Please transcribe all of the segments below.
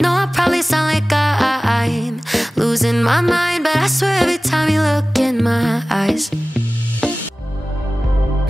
No, I probably sound like I, am losing my mind, but I swear every time you look in my eyes.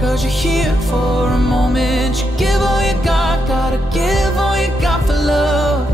Cause you're here for a moment, you give all you got, gotta give all you got for love.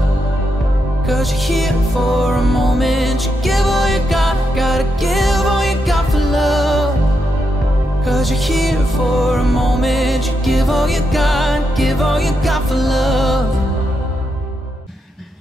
Cause you're here for a moment, you give all you got, gotta give all you got for love. Cause you're here for a moment, you give all you got, give all you got for love.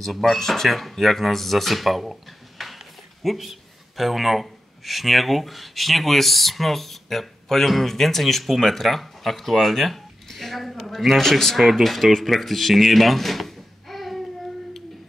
Zobaczcie, jak nas zasypało. Ups, pełno śniegu. Śniegu jest, no, ja powiedziałbym więcej niż pół metra aktualnie. Naszych schodów to już praktycznie nie ma.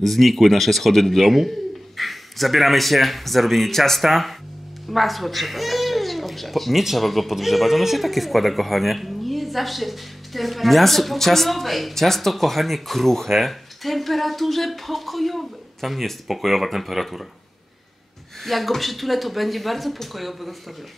Znikły nasze schody do domu. Zabieramy się za robienie ciasta. Masło trzeba ogrzać. Po, nie trzeba go podgrzewać, ono się takie wkłada, kochanie. Nie, zawsze w temperaturze Miasto, ciast, ciasto, kochanie, kruche. Temperaturze pokojowej. Tam nie jest pokojowa temperatura. Jak go przytulę, to będzie bardzo pokojowo nastawiony.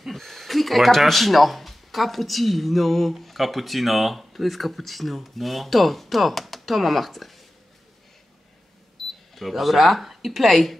Klikaj Włączasz? cappuccino. Cappuccino. Cappuccino. To jest cappuccino. No. To, to, to mama chce. Dobra. I play.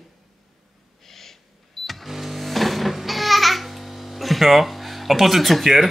No. A potem cukier.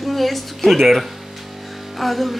To nie jest cukier? Puder. A, dobra.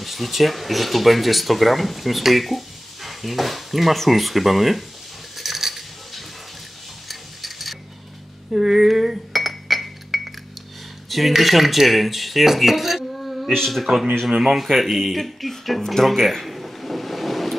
Myślicie, że tu będzie 100 gram w tym słoiku? Nie, ma szuns chyba, no nie? Dziewięćdziesiąt dziewięć. Jest git. Jeszcze tylko odmierzymy mąkę i w drogę.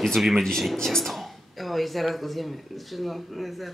I zrobimy dzisiaj ciasto. Oj, zaraz go zjemy. Znaczy, no, nie zaraz.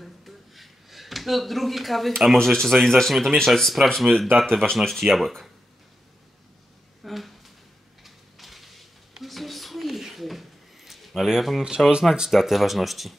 Do drugiej kawy. A może jeszcze zanim zaczniemy to mieszać, sprawdźmy datę ważności jabłek. Ale ja bym chciał znać datę ważności.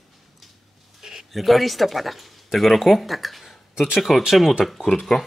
Do listopada. Tego roku? Tak. To czeko, czemu tak krótko?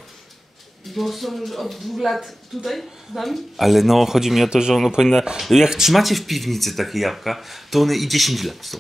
Bo są już od dwóch lat tutaj z nami. Ale no, chodzi mi o to, że ono powinno... Jak trzymacie w piwnicy takie jabłka, to one i 10 lat są.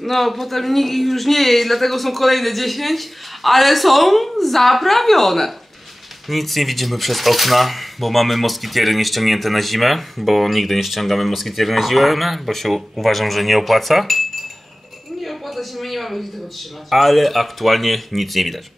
No, potem nikt ich już nie je i dlatego są kolejne 10, ale są zaprawione. Nic nie widzimy przez okna, bo mamy moskitiery nieściągnięte na zimę, bo nigdy nie ściągamy moskitiery na zimę, bo się uważam, że nie opłaca. Nie opłaca się, my nie mamy gdzie tego trzymać. Ale aktualnie nic nie widać.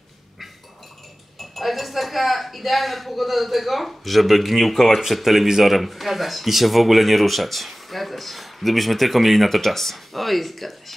Ale to jest taka idealna pogoda do tego. Żeby gniłkować przed telewizorem Zgadza się, i się w ogóle nie ruszać. zgadza się. Gdybyśmy tylko mieli na to czas. Oj, zgadza się.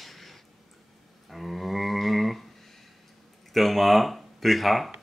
Kto ma? Pycha?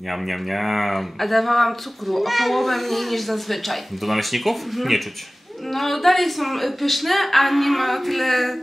Niam, niam, niam. A dawałam cukru o połowę mniej niż zazwyczaj. Do naleśników? Nie czuć. No, dalej są y, pyszne, a nie ma tyle...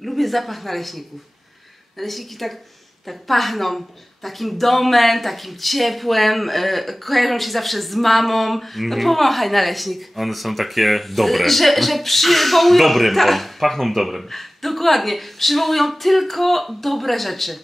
Lubię zapach naleśników. Naleśniki tak, tak pachną takim domem, takim ciepłem, y, kojarzą się zawsze z mamą. No powąchaj naleśnik. One są takie dobre. Że, że przywołują... Dobrym, tak, pachną dobrym. Dokładnie. Przywołują tylko dobre rzeczy.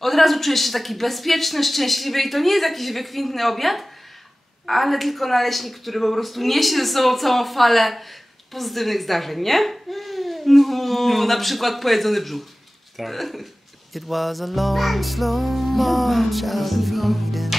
Od razu czujesz się taki bezpieczny, szczęśliwy i to nie jest jakiś wykwintny obiad, ale tylko naleśnik, który po prostu niesie ze sobą całą falę pozytywnych zdarzeń, nie? No, na przykład pojedzony brzuch. Tak. It was a long, slow march out of Eden.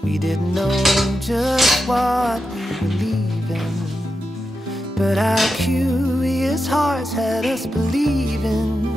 We didn't know just what we were leaving, but our curious hearts had us believing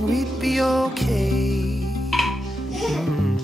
we'd be okay. Mm.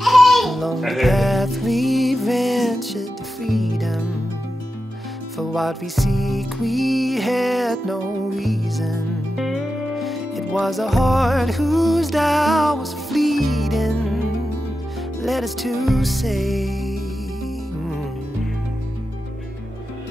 Along the path we ventured to freedom. For what we seek, we had no reason. Was a heart whose doubt was fleeting, led us to say, hmm,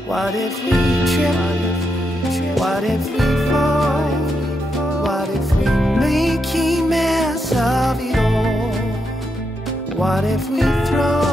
What if we trip? What if we fall? What if we make a mess of it all? What if we throw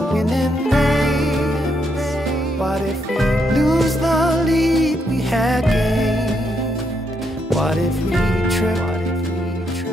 a winning race? What if we lose the lead we had gained? What if?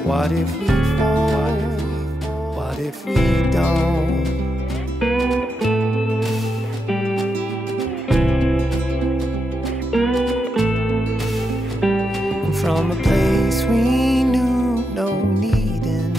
What if we fall? What if we don't? From a place we knew no needing,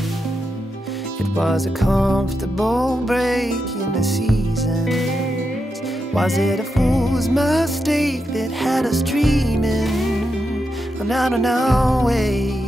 it was a comfortable break in the season. reasons. Was it a fool's mistake that had us dreaming on out on our way?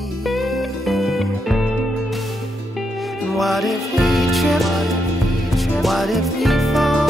What if we trip? What if we fall?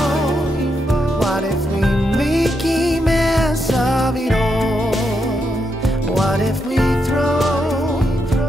What if we make a mess of it all? What if we throw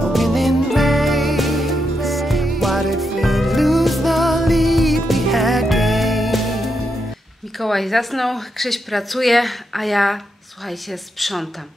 a winning race? What if we lose the lead we had gained? Mikołaj zasnął, Krzyś pracuje, a ja, słuchajcie, sprzątam.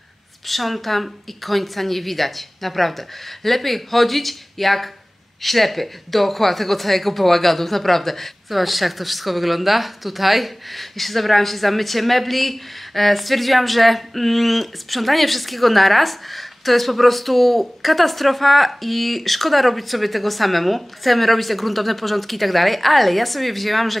Sprzątam i końca nie widać. Naprawdę. Lepiej chodzić jak ślepy dookoła tego całego bałaganu. Naprawdę. Zobaczcie, jak to wszystko wygląda tutaj. Jeszcze zabrałam się za mycie mebli. E, stwierdziłam, że mm, sprzątanie wszystkiego naraz to jest po prostu katastrofa i szkoda robić sobie tego samemu. Chcemy robić te gruntowne porządki i tak dalej, ale ja sobie wzięłam, że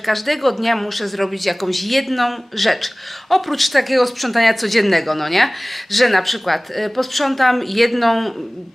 każdego dnia muszę zrobić jakąś jedną rzecz. Oprócz takiego sprzątania codziennego, no nie? Że na przykład y, posprzątam jedną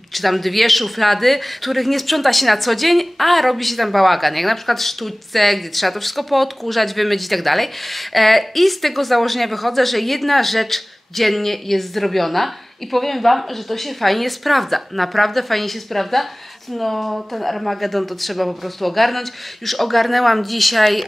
czy tam dwie szuflady, których nie sprząta się na co dzień, a robi się tam bałagan. Jak na przykład sztućce, gdzie trzeba to wszystko poodkurzać, wymyć i tak dalej. E, I z tego założenia wychodzę, że jedna rzecz dziennie jest zrobiona i powiem Wam, że to się fajnie sprawdza. Naprawdę fajnie się sprawdza. No, ten Armagedon to trzeba po prostu ogarnąć. Już ogarnęłam dzisiaj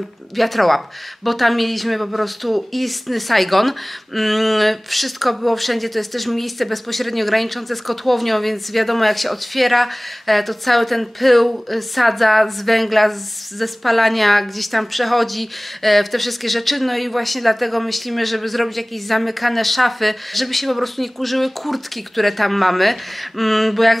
wiatrołap, bo tam mieliśmy po prostu istny Saigon. Mm, wszystko było wszędzie, to jest też miejsce bezpośrednio graniczące z kotłownią, więc wiadomo jak się otwiera, e, to cały ten pył e, sadza z węgla, z, ze spalania gdzieś tam przechodzi e, w te wszystkie rzeczy. No i właśnie dlatego myślimy, żeby zrobić jakieś zamykane szafy, żeby się po prostu nie kurzyły kurtki, które tam mamy, Mm, bo jak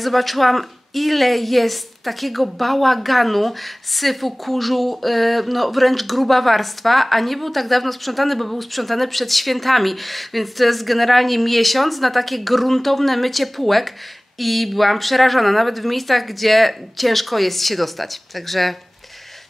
zobaczyłam ile jest takiego bałaganu, syfu, kurzu, yy, no wręcz gruba warstwa, a nie był tak dawno sprzątany, bo był sprzątany przed świętami, więc to jest generalnie miesiąc na takie gruntowne mycie półek i byłam przerażona, nawet w miejscach, gdzie ciężko jest się dostać. Także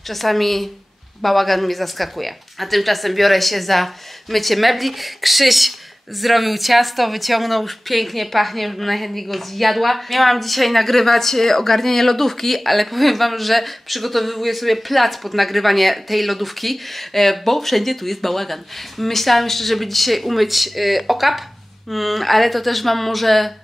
czasami bałagan mnie zaskakuje. A tymczasem biorę się za mycie mebli. Krzyś zrobił ciasto, wyciągnął, już pięknie pachnie, już bym najchętniej go zjadła. Miałam dzisiaj nagrywać e, ogarnianie lodówki, ale powiem Wam, że przygotowywuję sobie plac pod nagrywanie tej lodówki, e, bo wszędzie tu jest bałagan. Myślałam jeszcze, żeby dzisiaj umyć e, okap, mm, ale to też Wam może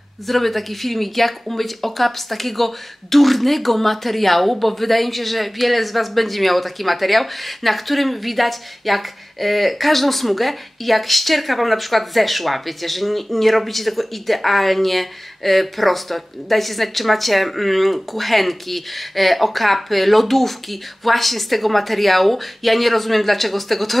zrobię taki filmik, jak umyć okap z takiego durnego materiału, bo wydaje mi się, że wiele z Was będzie miało taki materiał, na którym widać jak e, każdą smugę i jak ścierka Wam na przykład zeszła, wiecie, że nie, nie robicie tego idealnie e, prosto. Dajcie znać, czy macie mm, kuchenki, e, okapy, lodówki właśnie z tego materiału. Ja nie rozumiem, dlaczego z tego to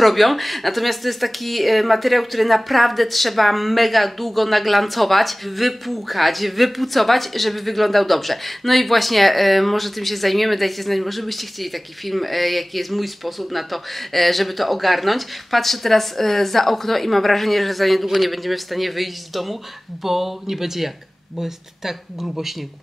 robią, natomiast to jest taki e, materiał, który naprawdę trzeba mega długo naglancować, wypłukać, wypucować, żeby wyglądał dobrze. No i właśnie e, może tym się zajmiemy, dajcie znać, może byście chcieli taki film, e, jaki jest mój sposób na to, e, żeby to ogarnąć. Patrzę teraz za okno i mam wrażenie, że za niedługo nie będziemy w stanie wyjść z domu, bo nie będzie jak, bo jest tak grubo śniegu.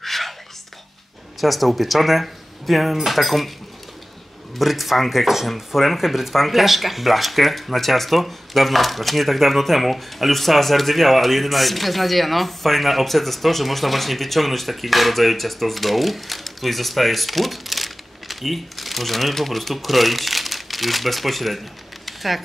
Szaleństwo. Ciasto upieczone. Kupiłem taką brytwankę, jak to się nazywa? Foremkę, brytwankę? Blaszkę. Blaszkę na ciasto. Dawno, znaczy nie tak dawno temu, ale już cała zardzewiała, ale jedyna Beznadzieja, no. fajna opcja to jest to, że można właśnie wyciągnąć takiego rodzaju ciasto z dołu. Tutaj zostaje spód i możemy po prostu kroić już bezpośrednio. Tak.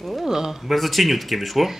Uuu. Bardzo cieniutkie wyszło,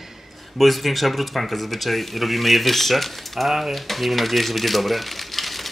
bo jest większa brutwanka. Zazwyczaj robimy je wyższe, ale miejmy nadzieję, że będzie dobre.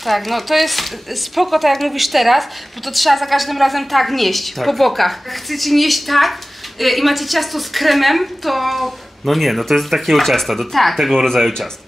Tak, no to jest spoko, tak jak mówisz teraz, bo to trzeba za każdym razem tak nieść, Tak. po bokach. Jak chcecie nieść tak y, i macie ciasto z kremem, to No nie, no to jest do takiego ciasta, do Tak. tego rodzaju ciast.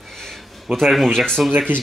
Bo tak jak mówisz, jak są jakieś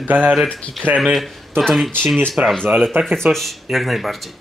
galaretki, kremy, to to nic się nie sprawdza, ale takie coś jak najbardziej.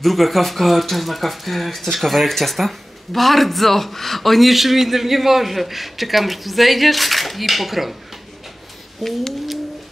Druga kawka, czas na kawkę. Chcesz kawałek ciasta? bardzo o niczym innym nie może. Czekam, że tu zejdziesz i pokroję.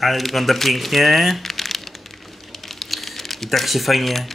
Ale wygląda pięknie. I tak się fajnie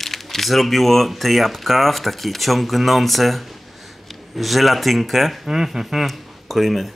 zrobiło te jabłka w takie ciągnące żelatynkę. Kroimy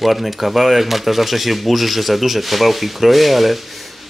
ładny kawałek. Marta zawsze się burzy, że za duże kawałki kroję, ale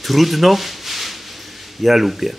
trudno. Ja lubię.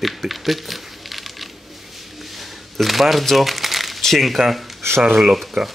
Pyk, pyk, pyk. To jest bardzo cienka szarlotka.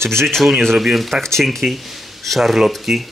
Jeszcze w życiu nie zrobiłem tak cienkiej szarlotki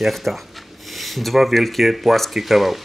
jak ta. Dwa wielkie, płaskie kawałki.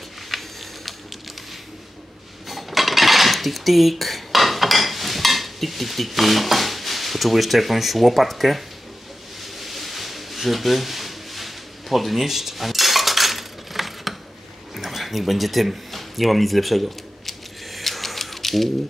Tik, tik, tik. Tik, tik, tik, tik. Potrzebuję jeszcze jakąś łopatkę, żeby podnieść. Ale... Dobra, niech będzie tym. Nie mam nic lepszego. U.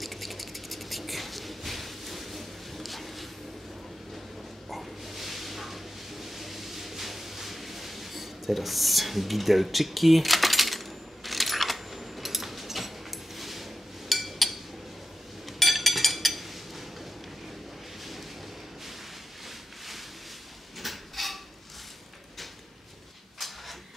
Tik, tik, tik, tik, tik, tik. O. Teraz widelczyki.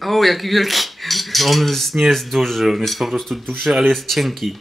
O, jaki wielki. On jest, nie jest duży, on jest po prostu duży, ale jest cienki.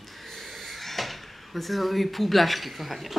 To są mi pół blaszki, kochanie.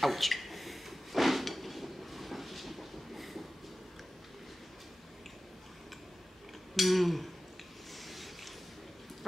Auć.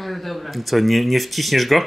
Ale dobra. Co, nie, nie wciśniesz go?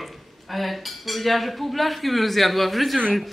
A jak powiedziała, że pół blaszki bym zjadła w życiu. Bym...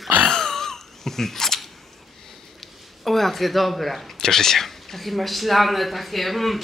O, jakie dobre. Cieszę się. Takie maślane, takie... Mm.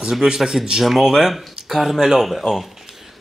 Zrobiło się takie dżemowe, karmelowe. O,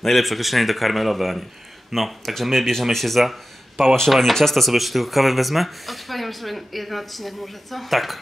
najlepsze określenie to karmelowe, a nie. No, także my bierzemy się za pałaszowanie ciasta. Sobie jeszcze tylko kawę wezmę. Odpaliam sobie jeden odcinek może, co? Tak.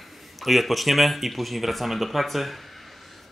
I odpoczniemy i później wracamy do pracy,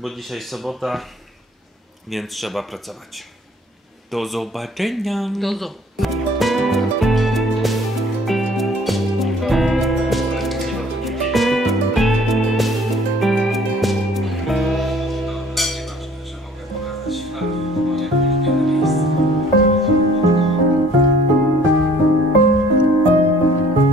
bo dzisiaj sobota, więc trzeba pracować. Do zobaczenia. Dozo.